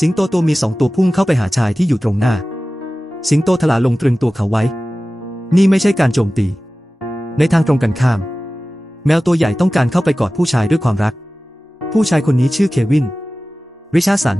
สิงโตตัวมีสองตัวพุ่งเข้าไปหาชายที่อยู่ตรงหน้า สิงโตถลาลงตรึงตัวเขาไว้ นี่ไม่ใช่การโจมตี ในทางตรงกันข้าม แมวตัวใหญ่ต้องการเข้าไปกอดผู้ชายด้วยความรัก ผู้ชายคนนี้ชื่อเควิน ริชาสัน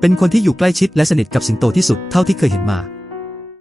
เป็นคนที่อยู่ใกล้ชิดและสนิทกับสิงโตที่สุดเท่าที่เคยเห็นมา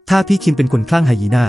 ถ้าพี่คิมเป็นคนคลั่งไฮยีนา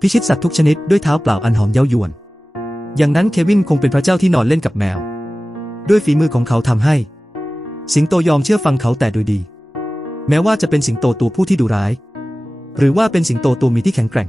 พิชิตสัตว์ทุกชนิดด้วยเท้าเปล่าอันหอมเย้ายวน อย่างนั้นเควินคงเป็นพระเจ้าที่นอนเล่นกับแมว ด้วยฝีมือของเขาทำให้ สิงโตยอมเชื่อฟังเขาแต่โดยดี แม้ว่าจะเป็นสิงโตตัวผู้ที่ดุร้าย หรือว่าเป็นสิงโตตัวมีที่แข็งแกร่ง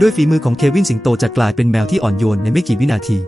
ด้วยฝีมือของเควินสิงโตจะกลายเป็นแมวที่อ่อนโยนในไม่กี่วินาที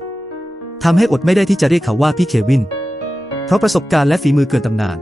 ทำให้อดไม่ได้ที่จะเรียกเขาว่าพี่เควิน เพราะประสบการณ์และฝีมือเกินตำนาน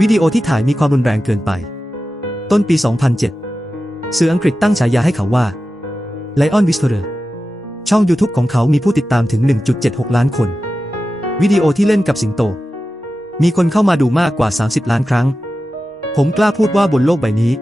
วิดีโอที่ถ่ายมีความรุนแรงเกินไป ต้นปี 2007 สื่ออังกฤษตั้งฉายาให้เขาว่า Lion Whisperer ช่อง YouTube ของเขามีผู้ติดตามถึง 1.76 ล้านคน วิดีโอที่เล่นกับสิงโต มีคนเข้ามาดูมากกว่า 30 ล้านครั้ง ผมกล้าพูดว่าบนโลกใบนี้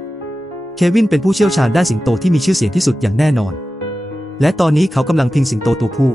เควินเป็นผู้เชี่ยวชาญด้านสิงโตที่มีชื่อเสียงที่สุดอย่างแน่นอน และตอนนี้เขากำลังพิงสิงโตตัวผู้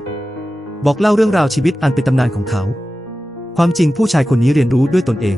บอกเล่าเรื่องราวชีวิตอันเป็นตำนานของเขา ความจริงผู้ชายคนนี้เรียนรู้ด้วยตนเอง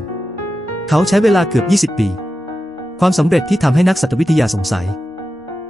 เขาใช้เวลาเกือบ 20 ปี ความสำเร็จที่ทำให้นักสัตววิทยาสงสัย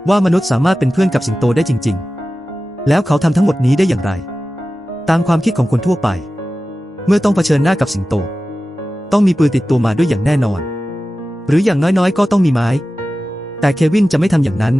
ว่ามนุษย์สามารถเป็นเพื่อนกับสิงโตได้จริง ๆ แล้วเขาทำทั้งหมดนี้ได้อย่างไร ตามความคิดของคนทั่วไป เมื่อต้องเผชิญหน้ากับสิงโต ต้องมีปืนติดตัวมาด้วยอย่างแน่นอน หรืออย่างน้อยๆ ก็ต้องมีไม้ แต่เควินจะไม่ทำอย่างนั้น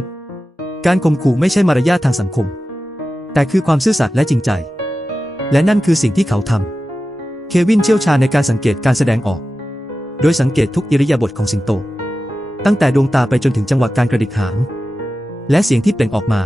การข่มขู่ไม่ใช่มารยาททางสังคม แต่คือความซื่อสัตย์และจริงใจ และนั่นคือสิ่งที่เขาทำเควินเชี่ยวชาญในการสังเกตการแสดงออก โดยสังเกตทุกอิริยาบถของสิงโต ตั้งแต่ดวงตาไปจนถึงจังหวะการกระดิกหาง และเสียงที่เปล่งออกมา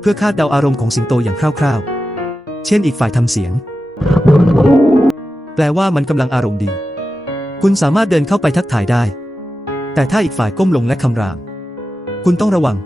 เพื่อคาดเดาอารมณ์ของสิงโตอย่างคร่าวๆ เช่นอีกฝ่ายทำเสียง แปลว่ามันกำลังอารมณ์ดี คุณสามารถเดินเข้าไปทักทายได้ แต่ถ้าอีกฝ่ายก้มลงและคำราม คุณต้องระวัง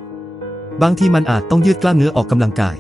บางทีมันอาจต้องยืดกล้ามเนื้อออกกำลังกาย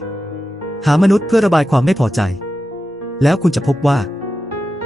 หามนุษย์เพื่อระบายความไม่พอใจ แล้วคุณจะพบว่า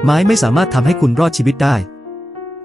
ไม้ไม่สามารถทำให้คุณรอดชีวิตได้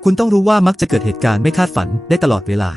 คุณต้องรู้ว่ามักจะเกิดเหตุการณ์ไม่คาดฝันได้ตลอดเวลา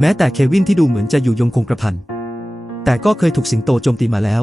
แม้แต่เควินที่ดูเหมือนจะอยู่ยงคงกระพันแต่ก็เคยถูกสิงโตโจมตีมาแล้ว